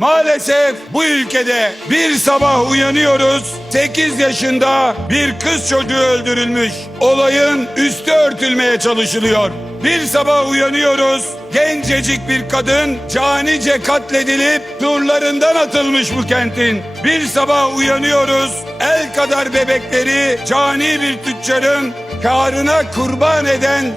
Maalesef bu ülkede bir sabah uyanıyoruz. 8 yaşında bir kız çocuğu öldürülmüş. Olayın üstü örtülmeye çalışılıyor. Bir sabah uyanıyoruz. Gencecik bir kadın canice katledilip surlarından atılmış bu kentin. Bir sabah uyanıyoruz. El kadar bebekleri cani bir tüccarın karına kurban eden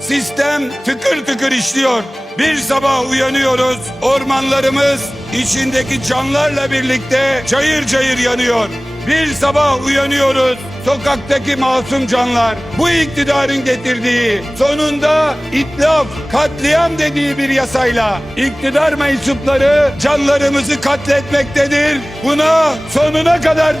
sistem tıkır tıkır işliyor. Bir sabah uyanıyoruz. Ormanlarımız içindeki canlarla birlikte cayır cayır yanıyor. Bir sabah uyanıyoruz. Sokaktaki masum canlar bu iktidarın getirdiği sonunda itlaf, katliam dediği bir yasayla iktidar mensupları canlarımızı katletmektedir. Buna sonuna kadar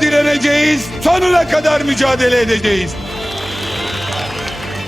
direneceğiz, sonuna kadar mücadele edeceğiz.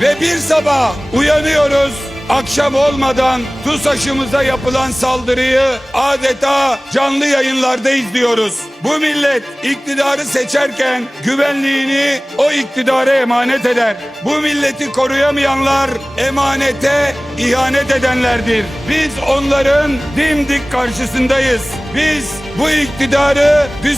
Ve bir sabah uyanıyoruz. Akşam olmadan TUSAŞ'ımıza yapılan saldırıyı adeta canlı yayınlarda izliyoruz. Bu millet iktidarı seçerken güvenliğini o iktidara emanet eder. Bu milleti koruyamayanlar emanete ihanet edenlerdir. Biz onların dimdik karşısındayız. Biz bu iktidarı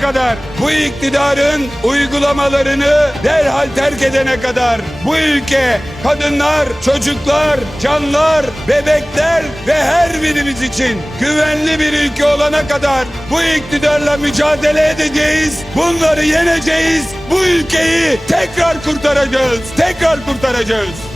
kadar, bu iktidarın uygulamalarını derhal terk edene kadar bu ülke kadınlar, çocuklar, canlar, bebekler ve her birimiz için güvenli bir ülke olana kadar bu iktidarla mücadele edeceğiz. Bunları yeneceğiz. Bu ülkeyi tekrar kurtaracağız. Tekrar kurtaracağız.